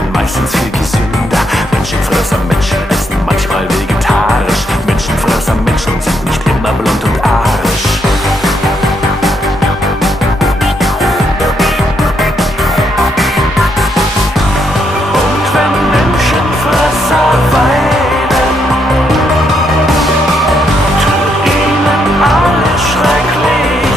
sind meistens viel gesünder. Menschen fressen, Menschen essen manchmal wegen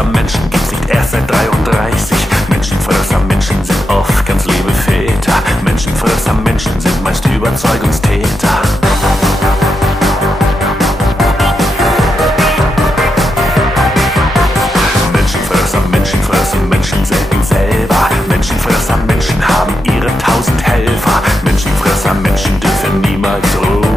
Dieser Menschen gibt's nicht erst seit 33.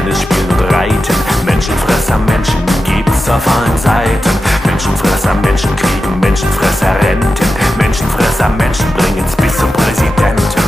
Tennis spielen und reiten. Menschenfresser, Menschen gibt's auf allen Seiten. Menschenfresser, Menschen kriegen Menschenfresser Renten. Menschenfresser, Menschen bringen's bis zum Präsidenten.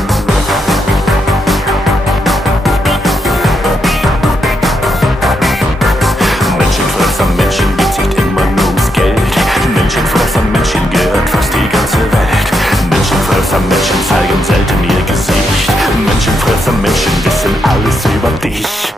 Menschenfresser, Menschen geht's nicht immer nur ums Geld. Menschenfresser, Menschen gehört fast die ganze Welt. Menschenfresser, Menschen zeigen selten ihr Gesicht. Menschenfresser, Menschen wissen alles über dich.